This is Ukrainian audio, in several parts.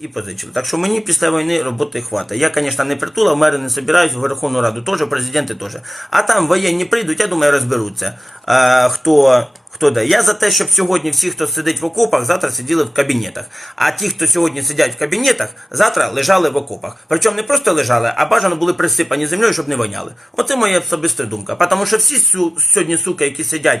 і позичили. Так що мені після війни роботи хватає. Я, звісно, не притула, в мери не собираюсь, в Верховну Раду теж, президенти теж. А там воєнні прийдуть, я думаю, розберуться. А, хто, хто де. Я за те, щоб сьогодні всі, хто сидить в окопах, завтра сиділи в кабінетах. А ті, хто сьогодні сидять в кабінетах, завтра лежали в окопах. Причому не просто лежали, а бажано були присипані землею, щоб не воняли. Оце моя особиста думка. Тому що всі сьогодні, суки, які сидять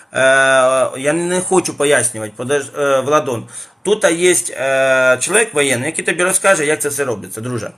Е, я не хочу пояснювати, подож, е, Владон. Тут є е, чоловік воєнний, який тобі розкаже, як це все робиться, друже.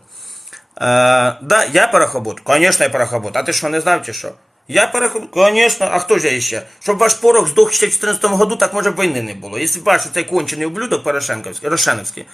Да, я порохобот, звісно, я порохобот. А ти що, не знав чи що? Я порохобот, звісно, а хто ж я ще? Щоб ваш порох здох ще в 2014 году, так може б війни не було. Якщо ваш цей кончений ублюдок Порошенковський, Рошеновський,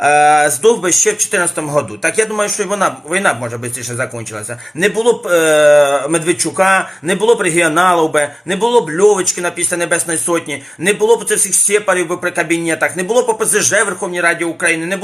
е, здох ще в 2014 году. Так я думаю, що вона, війна б може швидше закінчилася. Не було б е, Медведчука, не було б регіоналу би, не було б Льовочкіна після Небесної Сотні, не було б цих всіх сепарів би при кабінетах, не було б ОПЗЖ в Верховній Раді України, не було